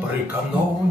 При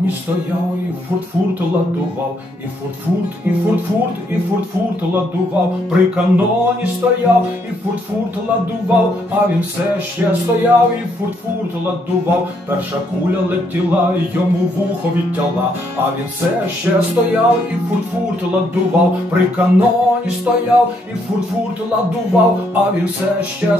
каноні стояв і фурт-фурт ладував, і фурт-фурт, і фурт-фурт, і фурт-фурт ладував. При каноні стояв і фурт-фурт ладував, а він все ще стояв і фурт-фурт ладував. Перша куля летіла, йому вухо відтяла, а він все ще стояв і фурт-фурт ладував. При каноні стояв і фурт-фурт ладував, а він все ще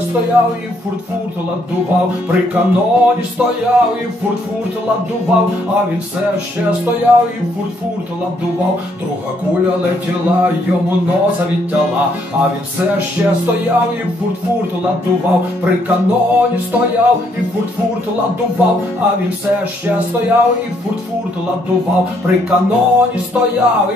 стояв і фурт-фурт ладував. При каноні стояв і фурт-фурт ладував, а він все ще стояв і фурт-фурт ладував. Друга куля летіла, йому носа відтяла, а він все ще стояв і фурт-фурт ладував. При каноні стояв і фурт-фурт ладував, а він все ще стояв і фурт-фурт ладував. При каноні стояв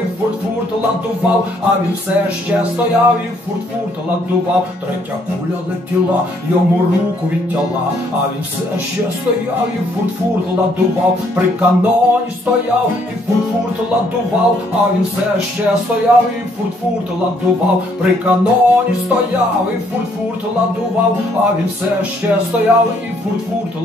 і фурт-фурт ладував, а він все ще стояв і фурт-фурт ладував. Третя куля летіла, йому руку відтяла, а він все ще стояв і фурт-фурт ладував. При каноні стояв і фурт-фурт ладував, а він все ще стояв і фурт-фурт ладував. При каноні стояв і фурт-фурт ладував, а він все ще стояв і фурт-фурт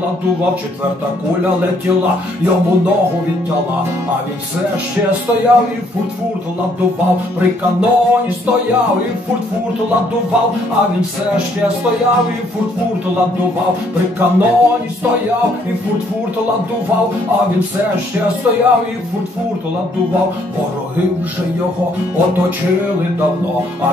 ладував. Четверта куля летіла, йому ногу відтяла, а він все ще стояв і фурт-фурт ладував. При каноні стояв і фурт-фурт ладував, а він все ще стояв і фурт-фурт ладував. При каноні стояв і фурт-фурт ладував, а він все ще стояв і фурт-фурт ладував. Вороги вже його оточили давно, а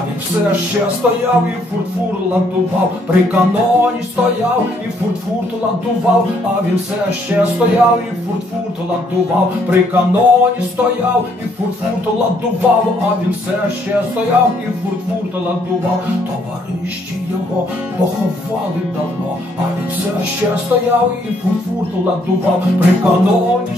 він все ще стояв і фурт-фурт ладував. При каноні стояв і фурт-фурт ладував, а він все ще стояв і фурт-фурт ладував. При каноні стояв і фурт-фурт ладував, а він все ще стояв і фурт-фурт ладував. Товариші його поховали давно, а він все ще стояв і фурт-фурт ладував. При каноні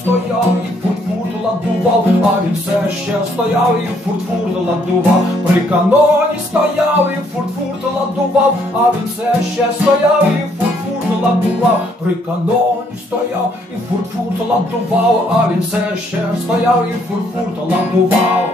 стояв і фурт-фурт ладував, а він все ще стояв і фурт-фурт ладував. При каноні стояв і фурт-фурт ладував, а він все ще стояв і фурт-фурт ладував. При каноні стояв і фурт-фурт ладував, а він все ще стояв і фурт-фурт ладував.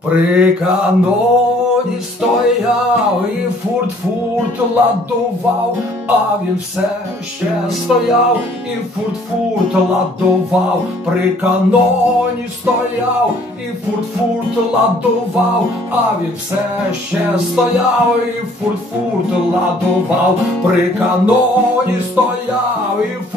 При каноні стояв і фурт-фурт ладував, а він все ще стояв і фурт-фурт ладував. При каноні стояв і фурт-фурт ладував, а він все ще стояв і фурт-фурт ладував. При каноні стояв і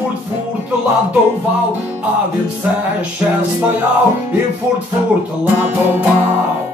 фурт-фурт ладував, а він все ще стояв і фурт-фурт ладував.